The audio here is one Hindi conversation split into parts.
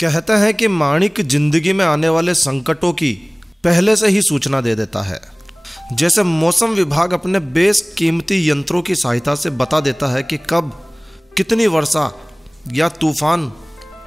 कहते हैं कि माणिक ज़िंदगी में आने वाले संकटों की पहले से ही सूचना दे देता है। जैसे मौसम विभाग अपने बेस कीमती यंत्रों की सहायता से बता देता है कि कब कितनी वर्षा या तूफ़ान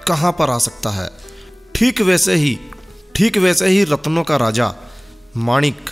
कहाँ पर आ सकता है। ठीक वैसे ही, ठीक वैसे ही रत्नों का राजा माणिक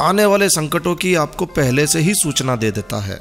आने वाले संकटों की आपको पहले से ही सूचना दे देता है।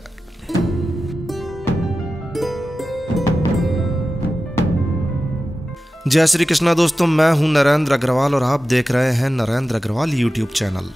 जय श्री कृष्णा दोस्तों, मैं हूँ नरेंद्र अग्रवाल और आप देख रहे हैं नरेंद्र अग्रवाल यूट्यूब चैनल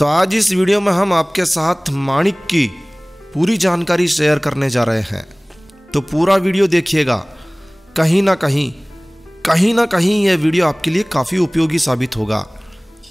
तो आज इस वीडियो में हम आपके साथ माणिक की पूरी जानकारी शेयर करने जा रहे हैं। तो पूरा वीडियो देखिएगा, कहीं ना कहीं कहीं ना कहीं यह वीडियो आपके लिए काफ़ी उपयोगी साबित होगा।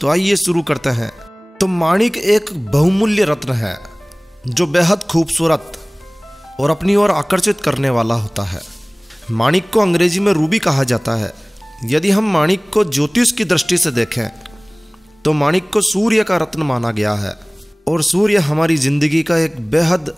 तो आइए शुरू करते हैं। तो माणिक एक बहुमूल्य रत्न है, जो बेहद खूबसूरत और अपनी ओर आकर्षित करने वाला होता है। माणिक को अंग्रेज़ी में रूबी कहा जाता है। यदि हम माणिक को ज्योतिष की दृष्टि से देखें तो माणिक को सूर्य का रत्न माना गया है और सूर्य हमारी ज़िंदगी का एक बेहद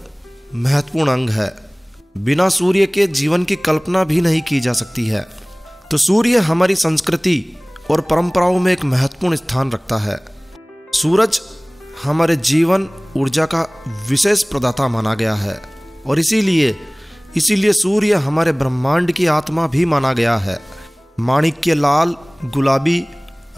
महत्वपूर्ण अंग है। बिना सूर्य के जीवन की कल्पना भी नहीं की जा सकती है। तो सूर्य हमारी संस्कृति और परंपराओं में एक महत्वपूर्ण स्थान रखता है। सूरज हमारे जीवन ऊर्जा का विशेष प्रदाता माना गया है और इसीलिए इसीलिए सूर्य हमारे ब्रह्मांड की आत्मा भी माना गया है। माणिक्य लाल, गुलाबी,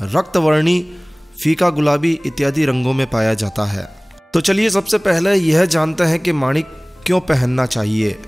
रक्तवर्णी, फीका गुलाबी इत्यादि रंगों में पाया जाता है। तो चलिए सबसे पहले यह जानते हैं कि माणिक क्यों पहनना चाहिए।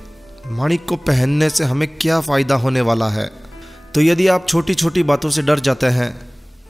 माणिक को पहनने से हमें क्या फ़ायदा होने वाला है? तो यदि आप छोटी छोटी बातों से डर जाते हैं,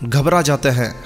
घबरा जाते हैं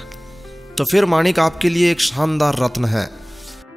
तो फिर माणिक आपके लिए एक शानदार रत्न है।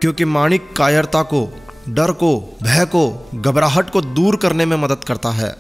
क्योंकि माणिक कायरता को डर को, भय को, घबराहट को दूर करने में मदद करता है।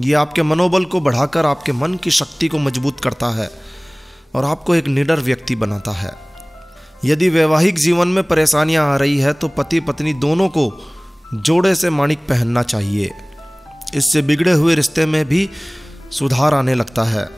ये आपके मनोबल को बढ़ाकर आपके मन की शक्ति को मज़बूत करता है और आपको एक निडर व्यक्ति बनाता है। यदि वैवाहिक जीवन में परेशानियाँ आ रही है तो पति पत्नी दोनों को जोड़े से माणिक पहनना चाहिए। इससे बिगड़े हुए रिश्ते में भी सुधार आने लगता है।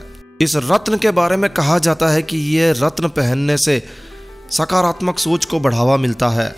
इस रत्न के बारे में कहा जाता है कि यह रत्न पहनने से सकारात्मक सोच को बढ़ावा मिलता है।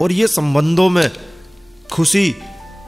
और ये संबंधों में खुशी,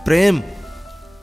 प्रेम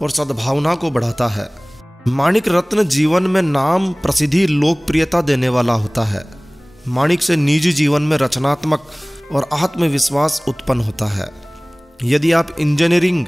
और सद्भावना को बढ़ाता है। माणिक रत्न जीवन में नाम प्रसिद्धि लोकप्रियता देने वाला होता है। माणिक से निजी जीवन में रचनात्मक और आत्मविश्वास उत्पन्न होता है। यदि आप इंजीनियरिंग,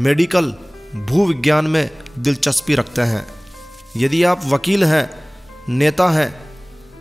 मेडिकल भू विज्ञान में दिलचस्पी रखते हैं, यदि आप वकील हैं, नेता हैं,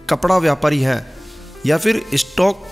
कपड़ा व्यापारी हैं, या फिर स्टॉक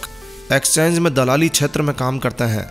एक्सचेंज में दलाली क्षेत्र में काम करते हैं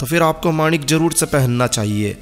तो फिर आपको माणिक ज़रूर से पहनना चाहिए।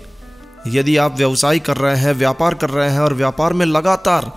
यदि आप व्यवसाय कर रहे हैं, व्यापार कर रहे हैं और व्यापार में लगातार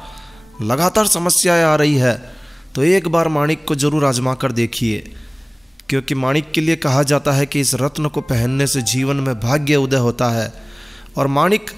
लगातार समस्याएँ आ रही है तो एक बार माणिक को ज़रूर आजमा कर देखिए, क्योंकि माणिक के लिए कहा जाता है कि इस रत्न को पहनने से जीवन में भाग्य उदय होता है और माणिक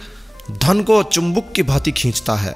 धन को चुंबक की भांति खींचता है।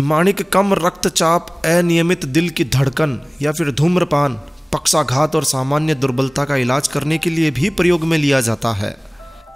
माणिक कम रक्तचाप, अनियमित दिल की धड़कन या फिर धूम्रपान पक्षाघात और सामान्य दुर्बलता का इलाज करने के लिए भी प्रयोग में लिया जाता है।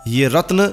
ये रत्न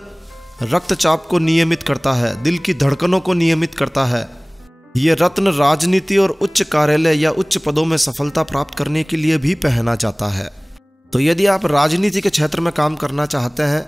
रक्तचाप को नियमित करता है, दिल की धड़कनों को नियमित करता है। ये रत्न राजनीति और उच्च कार्यालय या उच्च पदों में सफलता प्राप्त करने के लिए भी पहना जाता है। तो यदि आप राजनीति के क्षेत्र में काम करना चाहते हैं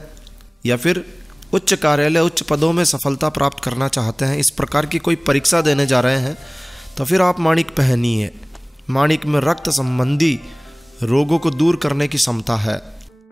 या फिर उच्च कार्यालय, उच्च पदों में सफलता प्राप्त करना चाहते हैं, इस प्रकार की कोई परीक्षा देने जा रहे हैं तो फिर आप माणिक पहनिए। माणिक में रक्त संबंधी रोगों को दूर करने की क्षमता है।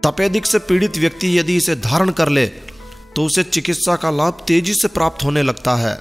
तपेदिक से पीड़ित व्यक्ति यदि इसे धारण कर ले तो उसे चिकित्सा का लाभ तेज़ी से प्राप्त होने लगता है।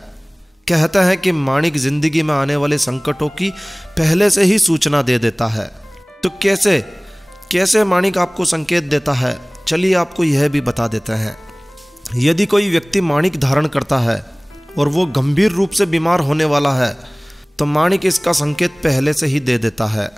कहता है कि माणिक ज़िंदगी में आने वाले संकटों की पहले से ही सूचना दे देता है। तो कैसे कैसे माणिक आपको संकेत देता है? चलिए आपको यह भी बता देते हैं। यदि कोई व्यक्ति माणिक धारण करता है और वो गंभीर रूप से बीमार होने वाला है तो माणिक इसका संकेत पहले से ही दे देता है।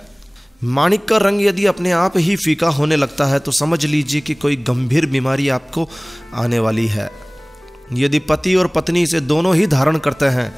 माणिक का रंग यदि अपने आप ही फीका होने लगता है तो समझ लीजिए कि कोई गंभीर बीमारी आपको आने वाली है। यदि पति और पत्नी इसे दोनों ही धारण करते हैं,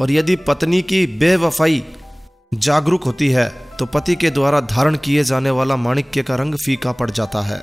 और यदि पत्नी की बेवफाई जागरूक होती है तो पति के द्वारा धारण किए जाने वाला माणिक्य का रंग फीका पड़ जाता है।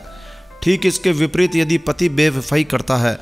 ठीक इसके विपरीत यदि पति बेवफाई करता है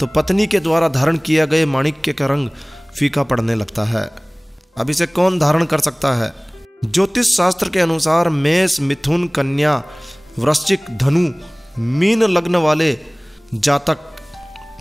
तो पत्नी के द्वारा धारण किया गए माणिक्य का रंग फीका पड़ने लगता है। अब इसे कौन धारण कर सकता है? ज्योतिष शास्त्र के अनुसार मेष, मिथुन, कन्या, वृश्चिक, धनु, मीन लग्न वाले जातक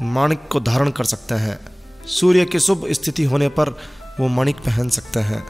माणिक को धारण कर सकते हैं। सूर्य की शुभ स्थिति होने पर वो माणिक पहन सकते हैं।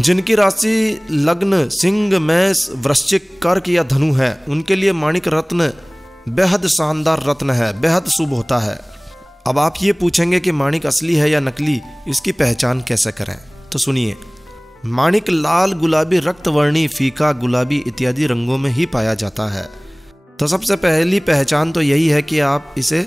जिनकी राशि लग्न, सिंह मैस वृश्चिक, कर्क या धनु है, उनके लिए माणिक रत्न बेहद शानदार रत्न है, बेहद शुभ होता है। अब आप ये पूछेंगे कि माणिक असली है या नकली, इसकी पहचान कैसे करें? तो सुनिए, माणिक लाल गुलाबी रक्तवर्णी, फीका गुलाबी इत्यादि रंगों में ही पाया जाता है। तो सबसे पहली पहचान तो यही है कि आप इसे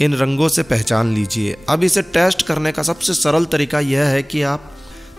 इन रंगों से पहचान लीजिए। अब इसे टेस्ट करने का सबसे सरल तरीका यह है कि आप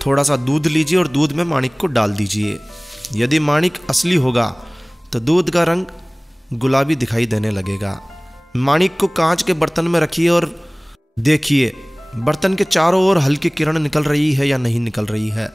थोड़ा सा दूध लीजिए और दूध में माणिक को डाल दीजिए। यदि माणिक असली होगा तो दूध का रंग गुलाबी दिखाई देने लगेगा। माणिक को कांच के बर्तन में रखिए और देखिए बर्तन के चारों ओर हल्की किरण निकल रही है या नहीं निकल रही है?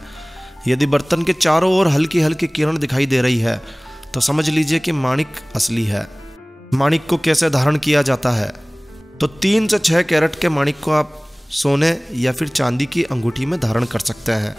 यदि बर्तन के चारों ओर हल्की हल्की किरण दिखाई दे रही है तो समझ लीजिए कि माणिक असली है। माणिक को कैसे धारण किया जाता है? तो तीन से छः कैरेट के माणिक को आप सोने या फिर चांदी की अंगूठी में धारण कर सकते हैं।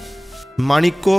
माणिक को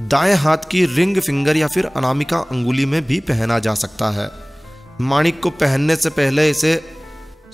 दाएँ हाथ की रिंग फिंगर या फिर अनामिका अंगुली में भी पहना जा सकता है। माणिक को पहनने से पहले इसे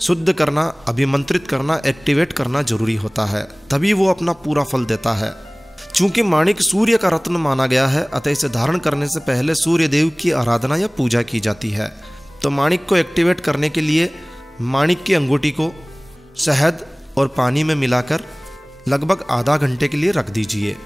शुद्ध करना, अभिमंत्रित करना एक्टिवेट करना ज़रूरी होता है, तभी वो अपना पूरा फल देता है। चूँकि माणिक सूर्य का रत्न माना गया है, अतः इसे धारण करने से पहले सूर्य देव की आराधना या पूजा की जाती है। तो माणिक को एक्टिवेट करने के लिए माणिक की अंगूठी को शहद और पानी में मिलाकर लगभग आधा घंटे के लिए रख दीजिए।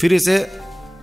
फिर इसे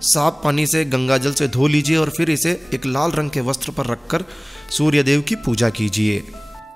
साफ़ पानी से, गंगा जल से धो लीजिए और फिर इसे एक लाल रंग के वस्त्र पर रखकर सूर्य देव की पूजा कीजिए।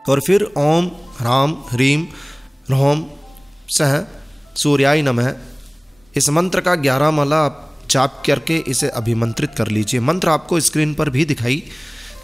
और फिर ओम राम ह्रीम, रोम, सह, सूर्याय नमः। इस मंत्र का ग्यारह माला आप जाप करके इसे अभिमंत्रित कर लीजिए। मंत्र आपको स्क्रीन पर भी दिखाई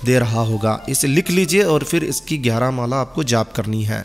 दे रहा होगा। इसे लिख लीजिए और फिर इसकी ग्यारह माला आपको जाप करनी है।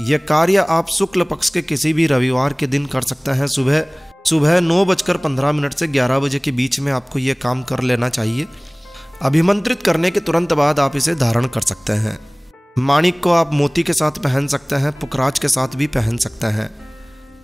यह कार्य आप शुक्ल पक्ष के किसी भी रविवार के दिन कर सकते हैं। सुबह सुबह नौ बजकर पंद्रह मिनट से ग्यारह बजे के बीच में आपको यह काम कर लेना चाहिए। अभिमंत्रित करने के तुरंत बाद आप इसे धारण कर सकते हैं। माणिक को आप मोती के साथ पहन सकते हैं, पुखराज के साथ भी पहन सकते हैं।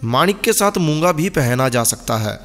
माणिक के साथ मूँगा भी पहना जा सकता है।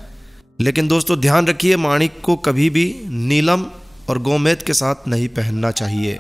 लेकिन दोस्तों, ध्यान रखिए, माणिक को कभी भी नीलम और गोमेद के साथ नहीं पहनना चाहिए।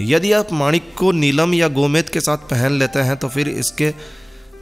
यदि आप माणिक को नीलम या गोमेद के साथ पहन लेते हैं तो फिर इसके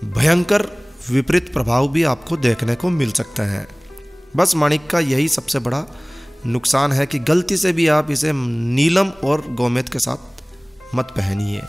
भयंकर विपरीत प्रभाव भी आपको देखने को मिल सकते हैं। बस माणिक का यही सबसे बड़ा नुकसान है कि गलती से भी आप इसे नीलम और गोमेद के साथ मत पहनिए।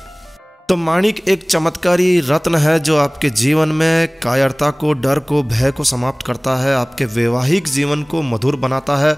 तो माणिक एक चमत्कारी रत्न है जो आपके जीवन में कायरता को, डर को, भय को समाप्त करता है, आपके वैवाहिक जीवन को मधुर बनाता है।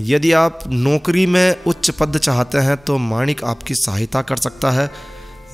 यदि आप नौकरी में उच्च पद चाहते हैं तो माणिक आपकी सहायता कर सकता है।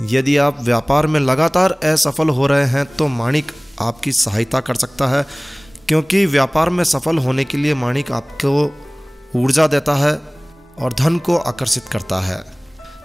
यदि आप व्यापार में लगातार असफल हो रहे हैं तो माणिक आपकी सहायता कर सकता है, क्योंकि व्यापार में सफल होने के लिए माणिक आपको ऊर्जा देता है और धन को आकर्षित करता है।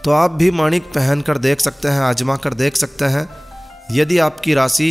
तो आप भी माणिक पहन कर देख सकते हैं आजमा कर देख सकते हैं, यदि आपकी राशि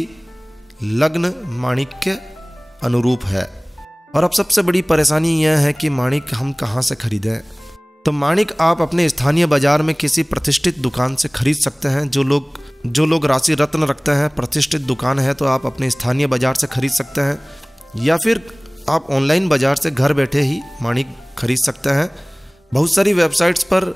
लग्न माणिक के अनुरूप है। और अब सबसे बड़ी परेशानी यह है कि माणिक हम कहाँ से खरीदें? तो माणिक आप अपने स्थानीय बाज़ार में किसी प्रतिष्ठित दुकान से खरीद सकते हैं, जो लोग जो लोग राशि रत्न रखते हैं, प्रतिष्ठित दुकान है तो आप अपने स्थानीय बाज़ार से खरीद सकते हैं, या फिर आप ऑनलाइन बाज़ार से घर बैठे ही माणिक खरीद सकते हैं। बहुत सारी वेबसाइट्स पर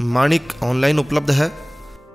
माणिक ऑनलाइन उपलब्ध है।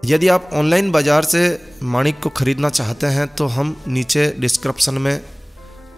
यदि आप ऑनलाइन बाज़ार से माणिक को ख़रीदना चाहते हैं तो हम नीचे डिस्क्रिप्शन में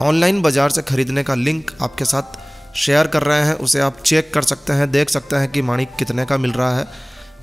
ऑनलाइन बाज़ार से ख़रीदने का लिंक आपके साथ शेयर कर रहे हैं। उसे आप चेक कर सकते हैं, देख सकते हैं कि माणिक कितने का मिल रहा है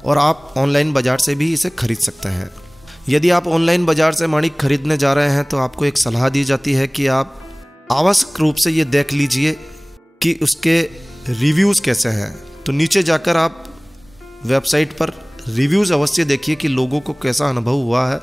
और आप ऑनलाइन बाज़ार से भी इसे खरीद सकते हैं। यदि आप ऑनलाइन बाज़ार से माणिक खरीदने जा रहे हैं तो आपको एक सलाह दी जाती है कि आप आवश्यक रूप से ये देख लीजिए कि उसके रिव्यूज़ कैसे हैं। तो नीचे जाकर आप वेबसाइट पर रिव्यूज़ अवश्य देखिए कि लोगों को कैसा अनुभव हुआ है।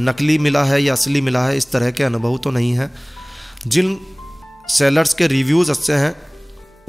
नकली मिला है या असली मिला है, इस तरह के अनुभव तो नहीं है। जिन सेलर्स के रिव्यूज़ अच्छे हैं,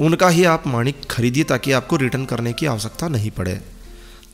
उनका ही आप माणिक खरीदिए ताकि आपको रिटर्न करने की आवश्यकता नहीं पड़े।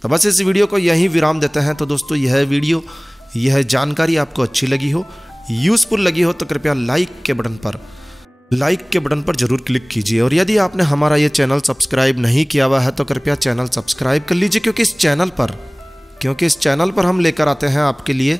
तो बस इस वीडियो को यहीं विराम देते हैं। तो दोस्तों, यह वीडियो, यह जानकारी आपको अच्छी लगी हो यूज़फुल लगी हो तो कृपया लाइक के बटन पर लाइक के बटन पर ज़रूर क्लिक कीजिए। और यदि आपने हमारा ये चैनल सब्सक्राइब नहीं किया हुआ है तो कृपया चैनल सब्सक्राइब कर लीजिए, क्योंकि इस चैनल पर, क्योंकि इस चैनल पर हम लेकर आते हैं आपके लिए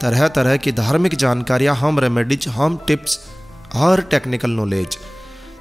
तरह तरह की धार्मिक जानकारियाँ, होम रेमेडीज होम टिप्स और टेक्निकल नॉलेज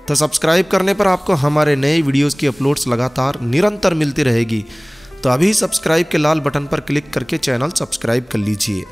तो सब्सक्राइब करने पर आपको हमारे नए वीडियोस की अपलोड्स लगातार निरंतर मिलती रहेगी। तो अभी सब्सक्राइब के लाल बटन पर क्लिक करके चैनल सब्सक्राइब कर लीजिए।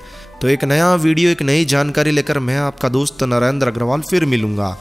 तो एक नया वीडियो एक नई जानकारी लेकर मैं आपका दोस्त नरेंद्र अग्रवाल फिर मिलूँगा।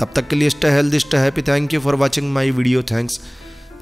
तब तक के लिए stay healthy stay happy thank you for watching my video thanks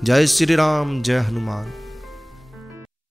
जय श्री राम, जय हनुमान.